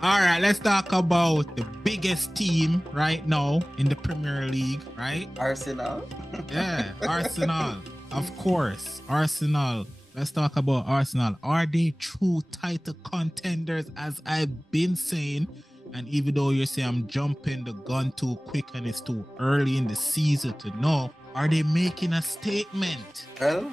All right, let's talk about the biggest team right now in the Premier League, right? Arsenal. Yeah, Arsenal. Of course, Arsenal. Let's talk about Arsenal. Are they true title contenders, as I've been saying? And even though you say I'm jumping the gun too quick and it's too early in the season to know, are they making a statement? Well,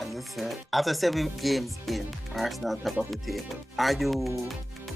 as I said, after seven games in, Arsenal top of the table. Are you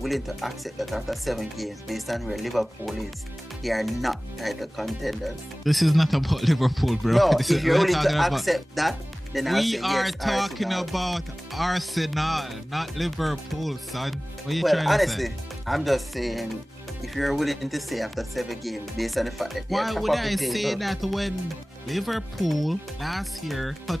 willing to accept that after seven games, based on where Liverpool is, they are not title contenders? This is not about Liverpool, bro. No, This if is- you're willing to talking about- accept that, then I'll we say are yes, talking Arsenal. about Arsenal, not Liverpool, son. What are you Well, trying to honestly, say? I'm just saying, if you're willing to say after seven games, based on the fact that Why would I say that when Liverpool last year put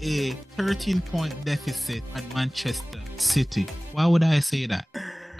a 13 point deficit at Manchester City? Why would I say that?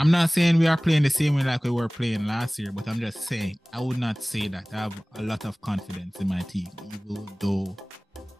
I'm not saying we are playing the same way like we were playing last year, but I'm just saying I would not say that. I have a lot of confidence in my team, even though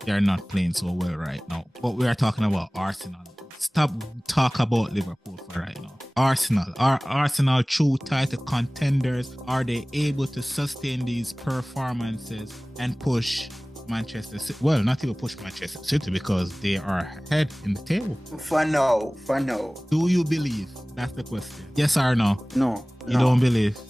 they are not playing so well right now. But we are talking about Arsenal. Stop talk about Liverpool for right now. Arsenal are Arsenal true title contenders? Are they able to sustain these performances and push Manchester City? Well, not even push Manchester City because they are ahead in the table. For now, for now, Do you believe? That's the question. Yes or no? no, You no. don't believe?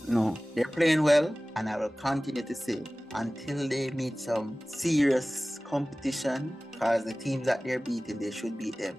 No, they're playing well, and I will continue to say until they meet some serious competition, because the teams that they're beating, they should beat them.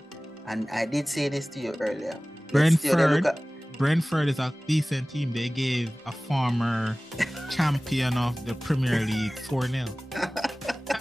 And I did say this to you earlier. Let's see how they look Brentford. Brentford is a decent team. They gave a former champion of the Premier League 4 0.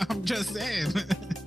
I'm just saying.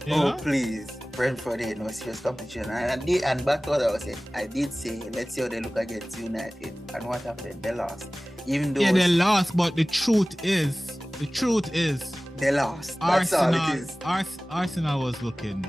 You Oh know? please, Brentford ain't no serious competition. And I did, and back to what I was saying, I did say let's see how they look against United. And what happened? They lost. Even though Yeah, they lost, but the truth is, the truth is, they lost. That's all Arsenal, it is. Ars- Arsenal was looking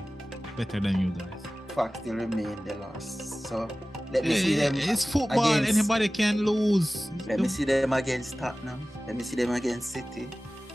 better than you guys. Fact still remain. They lost. So let me Yeah, see yeah, them. it's football. against- Anybody can lose. Let me see them against Tottenham. Let me see them against City.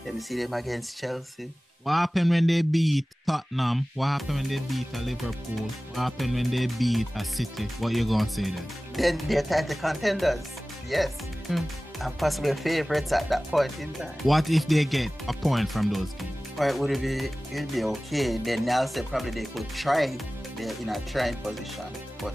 Let me see them against Chelsea. What happened when they beat Tottenham? What happened when they beat a Liverpool? What happened when they beat a City? What you gonna say then? Then they're title contenders. Yes. Hmm. And possibly favorites at that point in time. What if they get a point from those games? Or it would be it'd be okay. Then now say probably they could try. They're in a trying position. But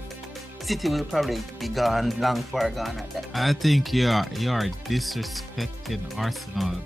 City will probably be gone long far gone at that. I think you are you are disrespecting Arsenal.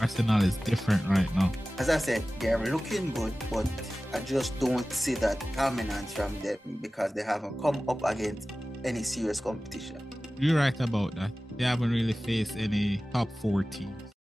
Arsenal is different right now. As I said, they're looking good, but I just don't see that dominance from them because they haven't come up against any serious competition. You're right about that. They haven't really faced any top four teams.